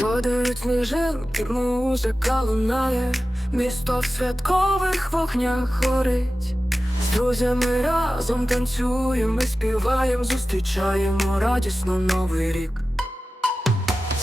Падають сніжинки, музика лунає, місто в святкових вогнях горить. З друзями разом танцюємо, співаємо, зустрічаємо радісно новий рік.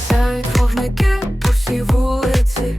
Сяють вогники по всій вулиці,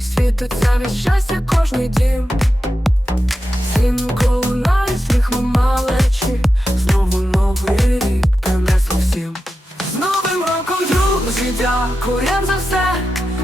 світиться від щастя кожний дім. Роком, друзі, дякуєм за все.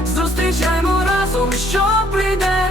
Зустрічаємо разом, що прийде.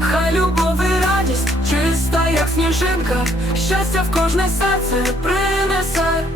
Хай любов і радість чиста, як сніжинка, щастя в кожне серце принесе.